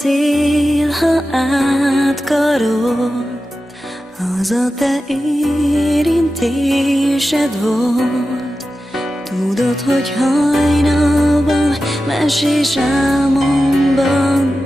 szél, ha átkarol, az a te érintésed volt. Tudod, hogy hajnalban, mesés álmomban,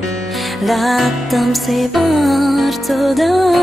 láttam szép arcodat,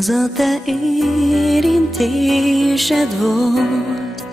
Az a te érintésed volt.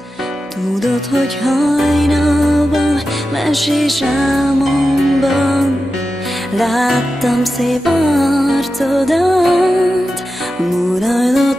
Tudod, hogy hajnalban Mesés álmomban Láttam szép arcodat. Murajlott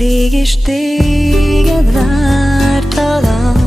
Mindig is téged vártalak.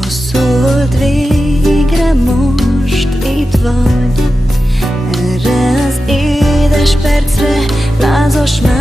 Ha szólt végre most itt vagy. Erre az édes percre lázos már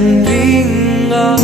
minden ringa,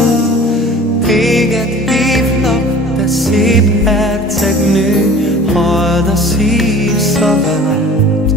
téged hívnak, te szép hercegnő, halld a szív szavát.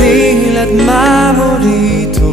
Léled mámorító,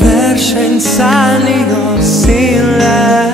verseny szállni a széllel,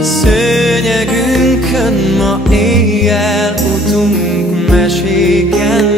szőnyegünkön ma éjjel utunk meséken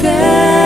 There.